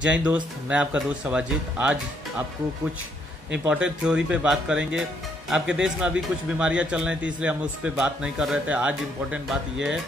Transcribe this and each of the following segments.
जय हिंद दोस्त, मैं आपका दोस्त सवाजीत। आज आपको कुछ इंपॉर्टेंट थ्योरी पे बात करेंगे। आपके देश में अभी कुछ बीमारियाँ चल रही थी, इसलिए हम उस पर बात नहीं कर रहे थे। आज इम्पोर्टेंट बात यह है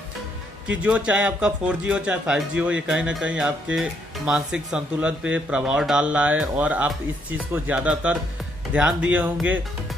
कि जो चाहे आपका 4G हो, चाहे 5G हो, ये कहीं ना कहीं आपके मानसिक संतुलन पे प्रभाव डाल रहा है और आप इस चीज़ को ज़्यादातर ध्यान दिए होंगे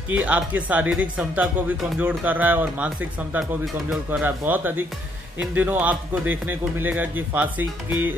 कि आपकी शारीरिक क्षमता को भी कमज़ोर कर रहा है और मानसिक क्षमता को भी कमज़ोर कर रहा है। बहुत अधिक इन दिनों आपको देखने को मिलेगा कि फांसी की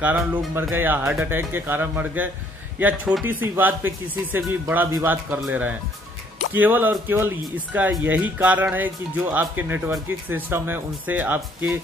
कारण लोग मर गए या हार्ट अटैक के कारण मर गए, या छोटी सी बात पे किसी से भी बड़ा विवाद कर ले रहे हैं। केवल और केवल इसका यही कारण है कि जो आपके नेटवर्किंग सिस्टम है, उनसे आपके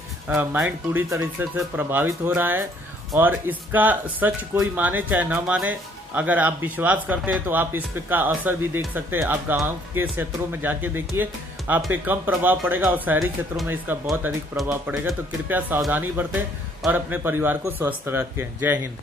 माइंड पूरी तरीके से प्रभावित हो रहा है, और इसका सच कोई माने चाहे न माने, अगर आप विश्वास करते हैं तो आप इस पे का असर भी देख सकते हैं। आप गाँव के क्षेत्रों में जाके देखिए आप पे कम प्रभाव पड़ेगा और शहरी क्षेत्रों में इसका बहुत अधिक प्रभाव पड़ेगा। तो कृपया सावधानी बरतें और अपने परिवार को स्वस्थ रखें। जय हिंद।